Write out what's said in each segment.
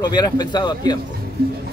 lo hubieras pensado a tiempo.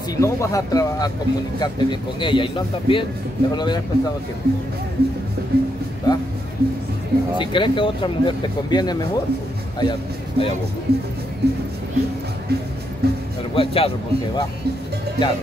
Si no vas a, a comunicarte bien con ella y no andas bien, mejor lo hubieras pensado a tiempo. ¿Va? Si crees que otra mujer te conviene mejor, allá, allá vos. Pero voy a echarlo porque va. Charro.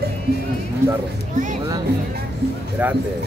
Charro. Grande.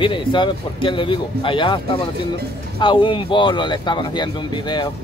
Mire, ¿sabe por qué le digo? Allá estaban haciendo, a un bolo le estaban haciendo un video.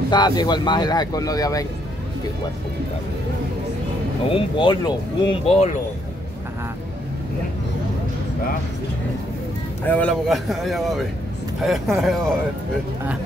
Estaba, dijo el más el con de Aven. Qué guapo, Un bolo, un bolo. Ajá. ¿Ah? Allá va la boca, allá va a ver. Allá va, allá va a ver. Ah.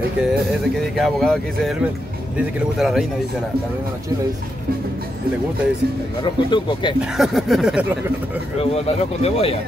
Es que ese que dice que es abogado que dice él dice que le gusta la reina, dice la, la reina de la chile, dice. Le gusta, dice. ¿El arroz con tuco o qué? ¿El arroz con cebolla?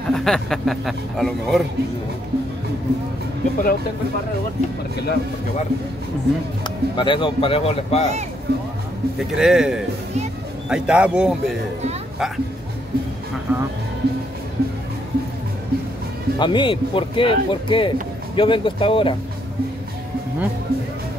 A lo mejor. Yo para usted tengo el barredor para que, la, para que barre. Uh -huh. Para eso, para eso les paga. ¿Qué cree? Ahí está, vos, hombre. Ah. Ajá. A mí, ¿por qué? ¿Por qué? Yo vengo a esta hora.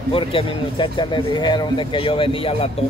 Porque a mi muchacha le dijeron de que yo venía a las 12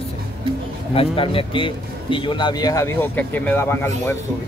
a estarme aquí y una vieja dijo que aquí me daban almuerzo.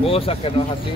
Cosa que no es así.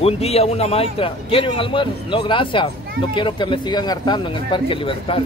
Un día una maestra, ¿quiere un almuerzo? No, gracias. No quiero que me sigan hartando en el Parque Libertad.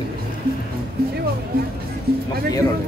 No quiero.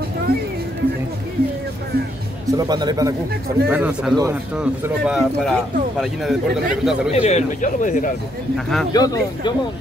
Solo para Andalé Panacú. Saludos, bueno, saludos a todos. Solo para, para, para Gina de Puerto Libertad. Saludos. Mire, yo le voy a decir algo. Ajá. Yo, no, yo no,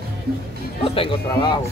no tengo trabajo,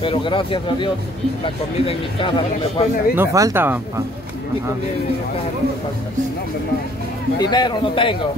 pero gracias a Dios la comida en mi casa no me falta. No falta, Vampa. Mi comida en mi casa no me falta. No, Dinero no tengo.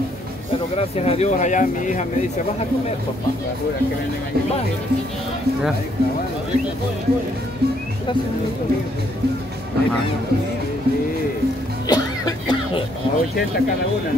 Pero gracias a Dios allá mi hija me dice, vas a comer, papá. que venden ahí. Ajá. 80 cada una,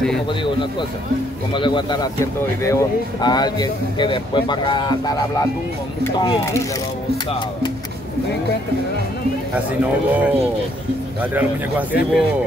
sí. como digo una cosa, como le voy a estar haciendo videos a alguien que después van a estar hablando un montón de babosadas. Así no vos, va a tirar los muñecos así vos.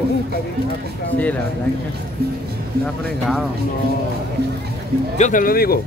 Sí, la verdad que está fregado. Yo te lo digo,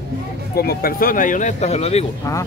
como persona y honesta se lo digo. Ajá.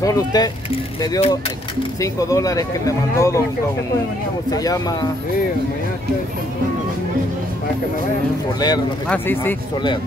Solo usted me dio 5 dólares que me mandó don, don ¿cómo se llama? Soler, no sé Ah, sí, sí. Soler.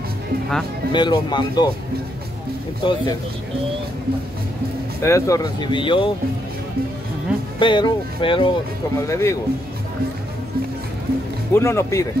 Me los mandó. Entonces, eso recibí yo. Pero, pero, como le digo, uno no pide.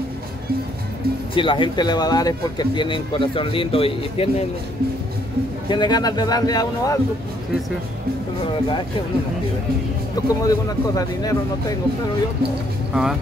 Si la gente le va a dar es porque tienen corazón lindo y, y tienen tiene ganas de darle a uno algo. Sí, sí. Pero la verdad es que uno no tiene. Yo como digo una cosa, dinero no tengo, pero yo no. Ah.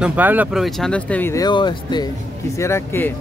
Don Pablo, aprovechando este video, este, quisiera que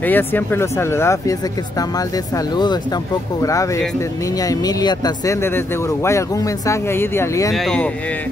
ella siempre lo saludaba, fíjese que está mal de salud, está un poco grave. Este, niña Emilia Tacende desde Uruguay, ¿algún mensaje ahí de aliento? Eh,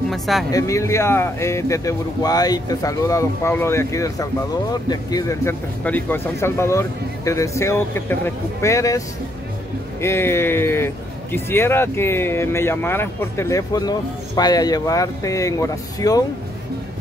un mensaje. Emilia eh, desde Uruguay te saluda don Pablo de aquí del Salvador, de aquí del Centro Histórico de San Salvador. Te deseo que te recuperes. Eh, quisiera que me llamaras por teléfono para llevarte en oración,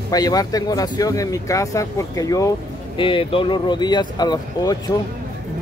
para llevarte en oración en mi casa porque yo eh, doblo rodillas a las 8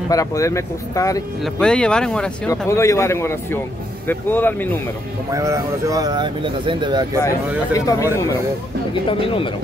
para poderme acostar. ¿Le puede llevar en oración? Lo puedo llevar en oración. Le puedo dar mi número. ¿Cómo llevar en oración a Emilia Tacente? Que aquí está mi número. Aquí está mi número.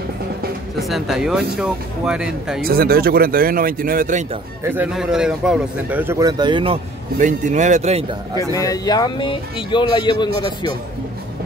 68 41 68 41 29 30 ese es el número de don Pablo 68 41 29 30 que me llame y yo la llevo en oración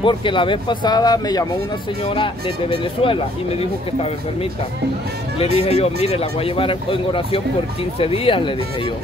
porque la vez pasada me llamó una señora desde Venezuela y me dijo que estaba enfermita. Le dije yo, mire, la voy a llevar en oración por 15 días, le dije yo.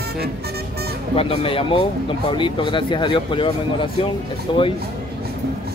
Cuando me llamó don Pablito, gracias a Dios por llevarme en oración, estoy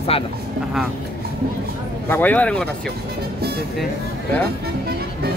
sana. Ajá. La voy a llevar en oración. Sí, sí. ¿Verdad?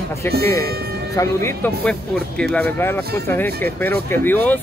Así que saluditos pues porque la verdad de las cosas es que espero que Dios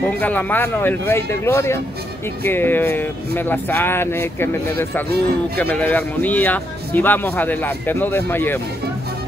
ponga la mano el Rey de Gloria y que me la sane, que me le dé salud, que me le dé armonía y vamos adelante, no desmayemos.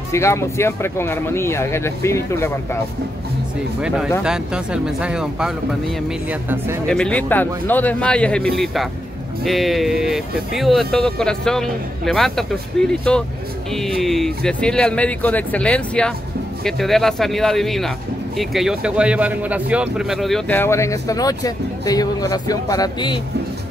Sigamos siempre con armonía, el espíritu levantado. Sí, bueno, ahí está entonces el mensaje de don Pablo Panilla Emilia Tacén. Emilita, no desmayes, Emilita. Eh, te pido de todo corazón, levanta tu espíritu y decirle al médico de excelencia que te dé la sanidad divina y que yo te voy a llevar en oración. Primero Dios te ahora en esta noche, te llevo en oración para ti.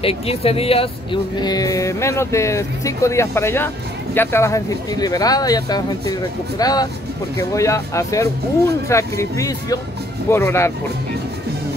En 15 días, eh, menos de 5 días para allá, ya te vas a sentir liberada, ya te vas a sentir recuperada, porque voy a hacer un sacrificio por orar por ti.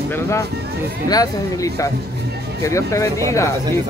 ¿Verdad? Gracias, militar que Dios te bendiga y,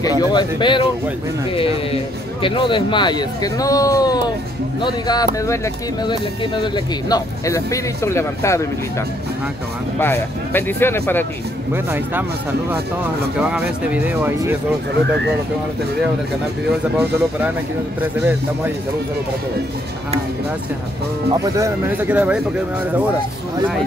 que yo espero que, que, no desmayes, que no, no digas me duele aquí, me duele aquí, me duele aquí. No, el espíritu levantado, militar. Ajá, Vaya, bendiciones para ti. Bueno, ahí estamos, saludos a todos los que van a ver este video ahí. Sí, saludos, saludos a todos los que van a ver este video del canal Video El Salvador, un saludo para Ana 513 estamos ahí, saludos, saludos para todos. Ajá, gracias a todos. Ah, pues entonces me necesita que ir a porque me va a ver esa hora. Ahí voy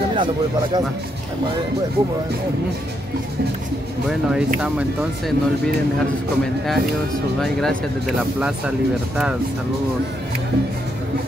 caminando pues, para casa. Pues, pues, bueno, ahí estamos entonces. No olviden dejar sus comentarios, sus like. Gracias desde la Plaza Libertad. Saludos.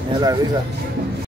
Mira la risa.